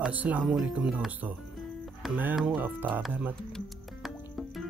असलकुम दोस्तों। मैं हूँ आफ्ताब अहमद।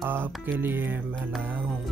आपके लिए मैं लाया हूँ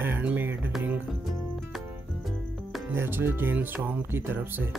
handmade ring. Natural gen strong की तरफ़ से।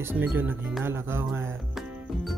इसमें जो नगीना लगा हुआ है,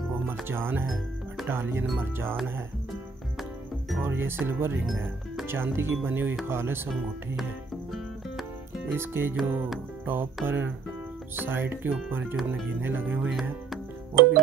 वो मरजान है, इटालियन मरजान है। और ये सिल्वर रिंग है, चांदी की बनी हुई खालिश अंगूठी है। इसके जो टॉप पर साइड के ऊपर जो नगीने लगे हुए हैं, वो भी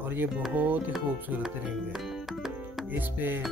और ये बहुत ही खूबसूरत रिंग है। इस पे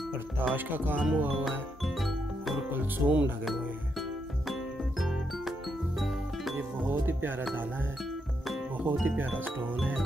प्रताश का काम हुआ हुआ है और कुलसूम लगे हुए हैं। ये बहुत ही प्यारा दाना है, बहुत ही प्यारा स्टोन है।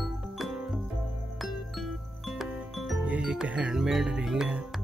ये एक हैंडमेड रिंग है।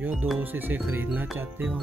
जो दोस्त इसे ख़रीदना चाहते हो,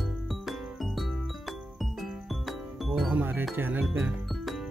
वो हमारे चैनल पर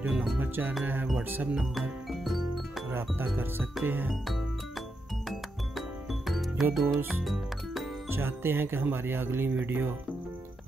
जो नंबर चल रहा है व्हाट्सएप नंबर रबता कर सकते हैं। जो दोस्त चाहते हैं कि हमारी अगली वीडियो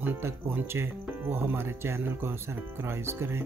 उन तक पहुँचे, वो हमारे चैनल को सब्सक्राइब करें,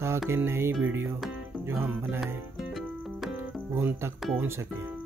ताकि नई वीडियो जो हम बनाएँ, वो उन तक पहुँच सके।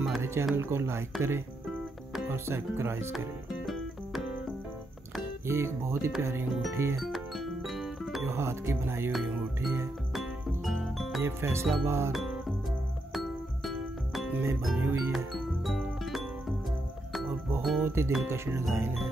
हमारे चैनल को लाइक करें और सब्सक्राइब करें। ये एक बहुत ही प्यारी अंगूठी है, जो हाथ की बनाई हुई अंगूठी है। ये फैसलाबाद में बनी हुई है और बहुत ही दिलकश डिज़ाइन है।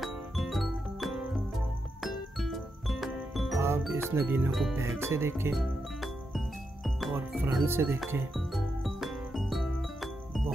आप इस नगीनों को बैक से देखें और फ्रंट से देखें।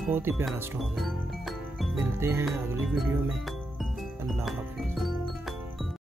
बहुत ही प्यारा स्टॉल है। मिलते हैं अगली वीडियो में। अल्लाह हाफिज़।